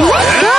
Yeah.